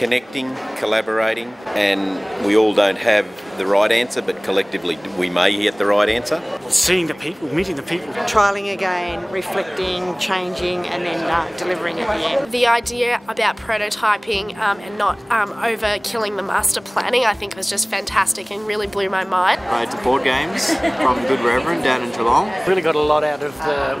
connecting, collaborating, and we all don't have the right answer, but collectively we may get the right answer. Seeing the people, meeting the people. Trialling again, reflecting, changing, and then uh, delivering at the end. The idea about prototyping um, and not um, over killing the master planning, I think was just fantastic and really blew my mind. I had board games from Good Reverend down in Geelong. Really got a lot out of the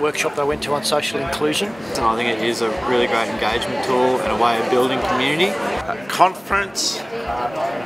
workshop that I went to on social inclusion. And I think it is a really great engagement tool and a way of building community. A conference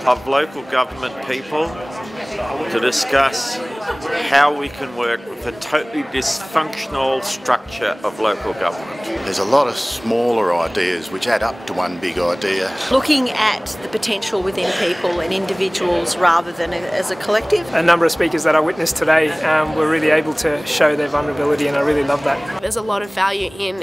of local government people to discuss how we can work with a totally dysfunctional structure of local government. There's a lot of smaller ideas which add up to one big idea. Looking at the potential within people and individuals rather than as a collective. A number of speakers that I witnessed today um, were really able to show their vulnerability and I really love that. There's a lot of value in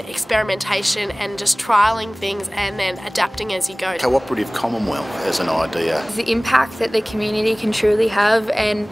experimentation and just trialling things and then adapting as you go. Cooperative Commonwealth as an idea. The impact that the community can truly have and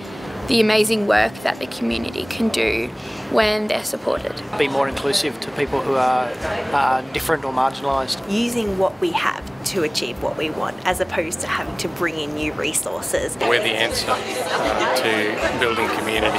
the amazing work that the community can do when they're supported. Be more inclusive to people who are uh, different or marginalised. Using what we have to achieve what we want as opposed to having to bring in new resources. We're the answer uh, to building community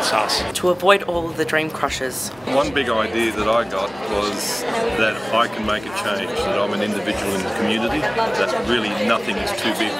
that's us. To avoid all of the dream crushes. One big idea that I got was that I can make a change, that I'm an individual in the community, that really nothing is too big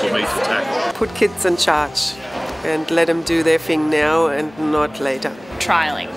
for me to tackle. Put kids in charge and let them do their thing now and not later. Trialing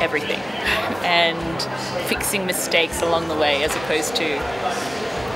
everything and fixing mistakes along the way as opposed to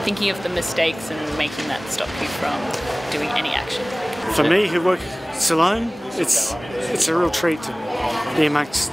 thinking of the mistakes and making that stop you from doing any action. For me, who work alone, it's it's a real treat to be amongst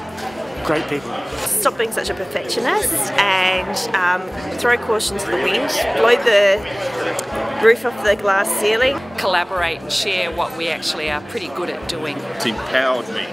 great people. Stop being such a perfectionist and um, throw caution to the wind, blow the roof off the glass ceiling. Collaborate and share what we actually are pretty good at doing. It's empowered me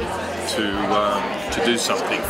to, um, to do something,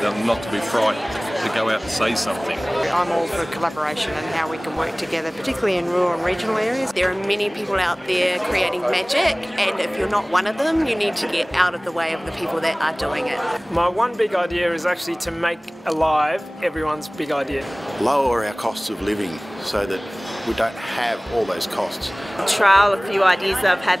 not to be frightened, to go out and say something. I'm all for collaboration and how we can work together, particularly in rural and regional areas. There are many people out there creating magic, and if you're not one of them, you need to get out of the way of the people that are doing it. My one big idea is actually to make alive everyone's big idea. Lower our costs of living so that we don't have all those costs. Trial a few ideas I've had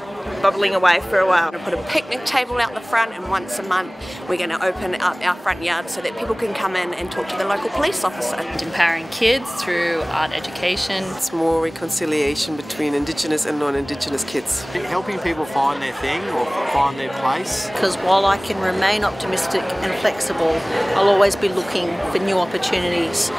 bubbling away for a while. I'm gonna put a picnic table out the front and once a month we're going to open up our front yard so that people can come in and talk to the local police officer. Empowering kids through art education. It's more reconciliation between Indigenous and non-Indigenous kids. Helping people find their thing or find their place. Because while I can remain optimistic and flexible, I'll always be looking for new opportunities.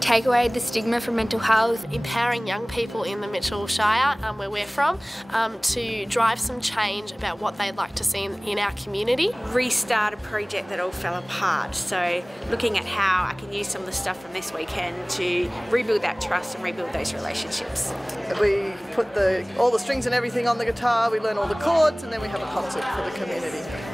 Take away the stigma from mental health. Empowering young people in the Mitchell Shire, um, where we're from, um, to drive some change about what they'd like to see in, in our community. Restart a project that all fell apart. So looking at how I can use some of the stuff from this weekend to rebuild that trust and rebuild those relationships. We put the all the strings and everything on the guitar, we learn all the chords and then we have a concert for the community.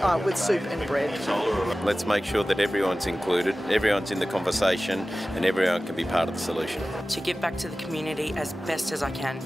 Uh, with soup and bread. Let's make sure that everyone's included, everyone's in the conversation, and everyone can be part of the solution. To give back to the community as best as I can.